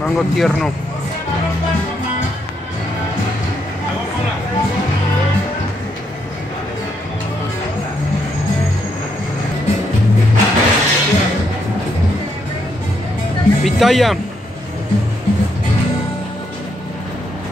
mango tierno. Pitaya.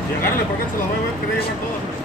Llegarle porque se las voy a ver, quería llevar todas.